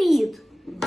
привіт!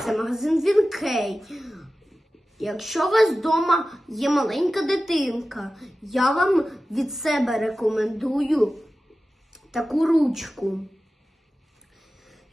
Це магазин Вінкей. Якщо у вас вдома є маленька дитинка, я вам від себе рекомендую таку ручку.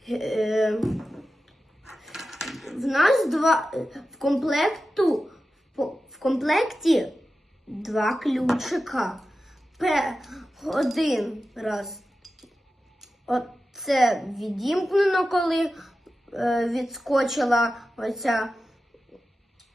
Е, в нас два в комплекту в комплекті два ключика. П один раз. Оце відімкнено коли відскочила оця,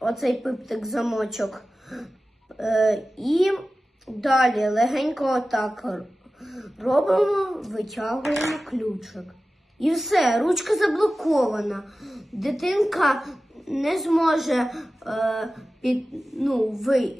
оцей пиптик замочок. Е, і далі легенько отак робимо, витягуємо ключик. І все, ручка заблокована. Дитинка не зможе е, під, ну, ви,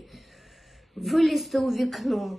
вилізти у вікно.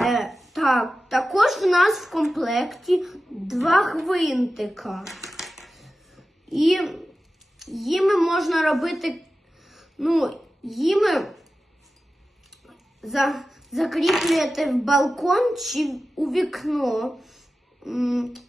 Е, так, також в нас в комплекті два гвинтика. І їми можна робити, ну, їми за, закріплюєте в балкон чи у вікно.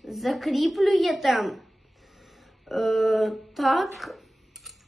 Закріплюєте е, так,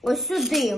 ось сюди.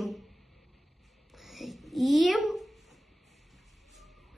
І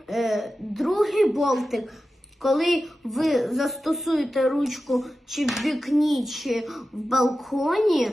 е, другий болтик, коли ви застосуєте ручку чи в вікні, чи в балконі,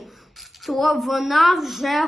то вона вже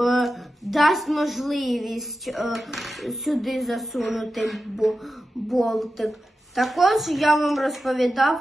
е, дасть можливість е, сюди засунути болтик. Також я вам розповідав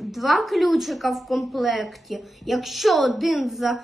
два ключика в комплекті. Якщо один за,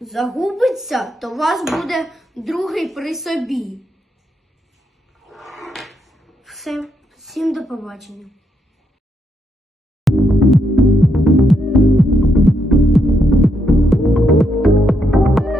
загубиться, то у вас буде другий при собі. Побачення.